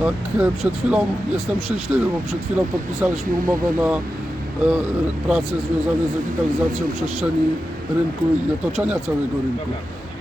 Tak, e, przed chwilą jestem szczęśliwy, bo przed chwilą podpisaliśmy umowę na e, pracę związane z rewitalizacją przestrzeni rynku i otoczenia całego rynku.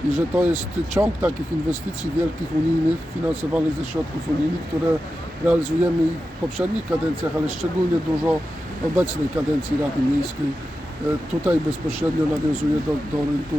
I że to jest ciąg takich inwestycji wielkich unijnych, finansowanych ze środków unijnych, które realizujemy w poprzednich kadencjach, ale szczególnie dużo obecnej kadencji Rady Miejskiej. E, Tutaj bezpośrednio nawiązuje do, do rynku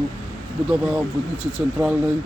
budowa obwodnicy centralnej,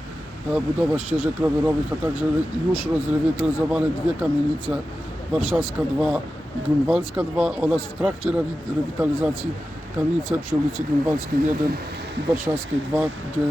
budowa ścieżek rowerowych, a także już rozrewitalizowane dwie kamienice, Warszawska 2 i Grunwaldzka 2 oraz w trakcie rewi- rewitalizacji kamienice przy ulicy Grunwaldzkiej 1 i Warszawskiej 2, gdzie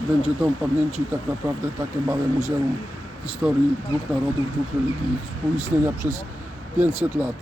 będzie dom pamięci i tak naprawdę takie małe muzeum historii dwóch narodów, dwóch religii, współistnienia przez 500 lat.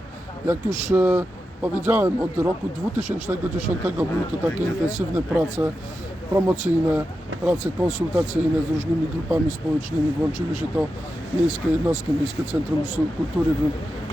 Jak już e, powiedziałem, od roku 2010 były to takie intensywne prace promocyjne, prace konsultacyjne z różnymi grupami społecznymi. Włączyły się to miejskie jednostki, Miejskie Centrum Kultury.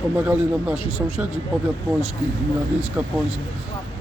Pomagali nam nasi sąsiedzi, powiat poński, gmina wiejska Pońsk,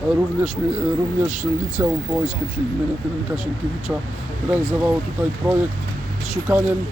a również, również Liceum Pońskie przy imieniu Kierownika Sienkiewicza realizowało tutaj projekt z szukaniem, y,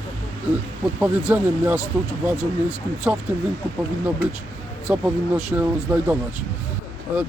podpowiedzeniem miastu czy władzom miejskim, co w tym rynku powinno być, co powinno się znajdować.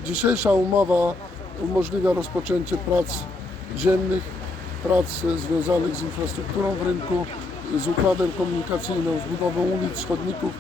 Dzisiejsza umowa umożliwia rozpoczęcie prac ziemnych, prac związanych z infrastrukturą w rynku, z układem komunikacyjnym, z budową ulic, chodników,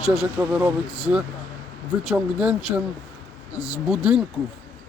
ścieżek rowerowych, z wyciągnięciem z budynków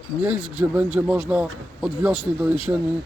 miejsc, gdzie będzie można od wiosny do jesieni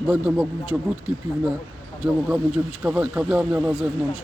będą mogły być ogródki piwne, gdzie mogła będzie być kawiarnia na zewnątrz,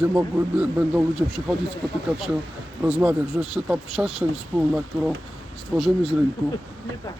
gdzie mogłyby, będą ludzie przychodzić, spotykać się, rozmawiać. Wreszcie ta przestrzeń wspólna, którą stworzymy z rynku,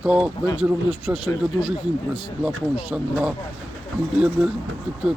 to będzie również przestrzeń do dużych imprez dla Polszczan, dla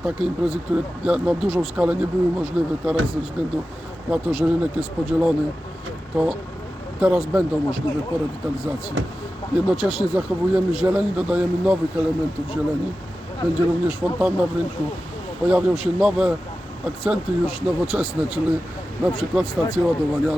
takie imprezy, które na dużą skalę nie były możliwe teraz ze względu na to, że rynek jest podzielony, to teraz będą możliwe po rewitalizacji. Jednocześnie zachowujemy zieleń i dodajemy nowych elementów zieleni. Będzie również fontanna w rynku. Pojawią się nowe akcenty już nowoczesne, czyli na przykład stacje ładowania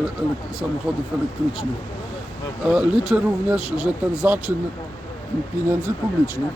samochodów elektrycznych. Liczę również, że ten zaczyn pieniędzy publicznych,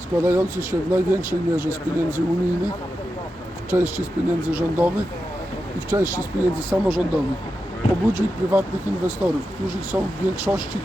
składający się w największej mierze z pieniędzy unijnych, w części z pieniędzy rządowych i w części z pieniędzy samorządowych, pobudzi prywatnych inwestorów, którzy są w większości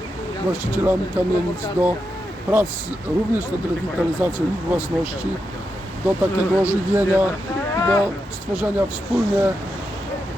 właścicielami kamienic do prac również nad rewitalizacją ich własności, do takiego ożywienia do stworzenia wspólnie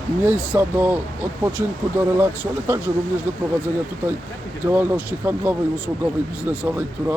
miejsca do odpoczynku, do relaksu, ale także również do prowadzenia tutaj działalności handlowej, usługowej, biznesowej, która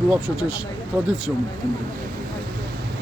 była przecież tradycją w tym rynku.